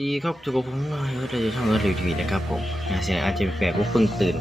ดีครับทุกคนผมมาเร์ธในช่องเอิร์ธรีวิวนะครับผมเสียงอาจจะแปลกว่าเพิ่งตื่น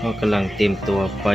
ก็กำลังเตรียมตัวไป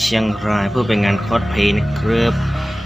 เชียงรายเพื่อไปงานคอสเพย์นะครับ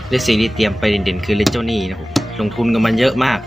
และสิ่งที่เตรียมไปเด่นๆคือเลเจ้านี่นะผมลงทุนกับมันเยอะมาก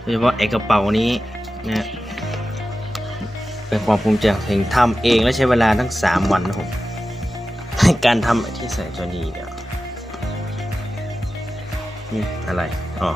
โดยเฉพาะไอกระเป๋านี้นะเป็นความภูมิใจของตัวเองทำเองและใช้เวลาทั้ง 3 วันนะผมในการทำไอที่ใส่เจ้านี่เนี่ยนี่อะไรอ๋อ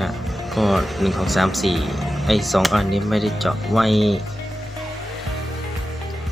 นะ ก็หนึ่งของสามสี่ไอ้สองอันนี้ไม่ได้เจาะไว้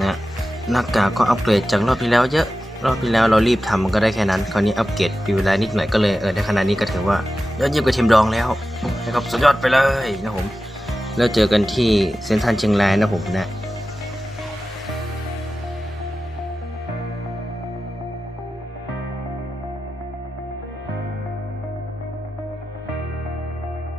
นะหน้ากากก็อัปเกรดจากรอบที่แล้วเยอะรอบที่แล้วเรารีบทำมันก็ได้แค่นั้น คราวนี้อัปเกรดปีเวลานิดหน่อยก็เลยเออได้ขนาดนี้ก็ถือว่ายอดเยี่ยมกว่าทีมรองแล้วนะครับสุดยอดไปเลยนะผมแล้วเจอกันที่เซ็นทรัลเชียงรายนะผมนะ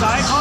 来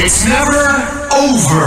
It's never over.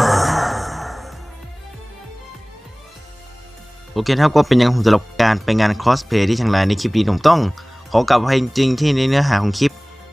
โอเคครับก็เป็นยังผมสำหรับการไปงานคอสเพลย์ที่เชียงรายในคลิปนี้ผมต้อง ขอกลับไปจริงๆที่ในเนื้อหาของคลิป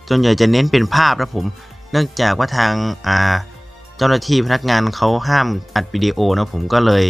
จนใหญ่จะเน้นเป็นภาพนะผม เนื่องจากว่าทางอ่าเจ้าหน้าที่พนักงานเขาห้ามอัดวิดีโอนะผมก็เลย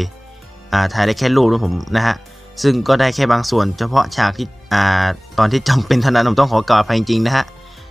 อ่าถ่ายได้แค่รูปนะผมนะฮะซึ่งก็ได้แค่บางส่วนเฉพาะฉากที่อ่าตอนที่จำเป็นเท่านั้นผมต้องขอกราบไปจริงๆนะฮะ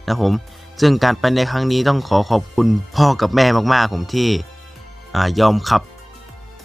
นะผม ซึ่งการไปในครั้งนี้ต้องขอขอบคุณพ่อกับแม่มากๆ ผมที่ยอมขับ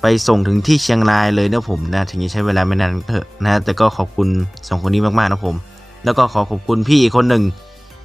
ไปส่งถึงที่เชียงรายเลยนะผมนะถึงจะใช้เวลาไม่นานเถอะนะแต่ก็ขอบคุณสองคนนี้มากๆนะผม แล้วก็ขอขอบคุณพี่อีกคนหนึ่ง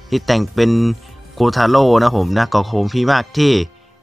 ที่แต่งเป็นโกทาโร่นะผมนะขอบคุณพี่มากที่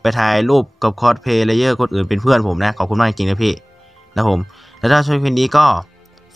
ไปถ่ายรูปกับคอสเพลเยอร์คนอื่นเป็นเพื่อนผมนะขอบคุณมากจริงๆนะพี่นะผม แล้วถ้าชอบคลิปนี้ก็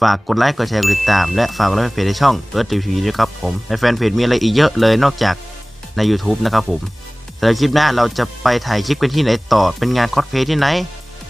ฝากกดไลค์กดแชร์กดติดตามและฝากกดไลค์เพจในช่องเอิร์ธทีวีด้วยครับผมในแฟนเพจมีอะไรอีกเยอะเลยนอกจาก ใน YouTube นะครับผมสำหรับคลิปหน้าเราจะไปถ่ายคลิปกันที่ไหนต่อเป็นงานคอสเพย์ที่ไหน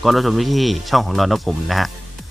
ก็รับชมได้ที่ช่องของเรานะผมนะฮะ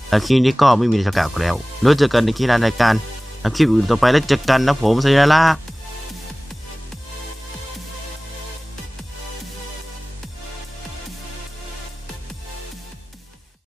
แล้วคลิปนี้ก็ไม่มีในสกาวกันแล้วแล้วเจอกันในคลิปรายการแล้วคลิปอื่นต่อไปแล้วเจอกันนะผมสวัสดีละ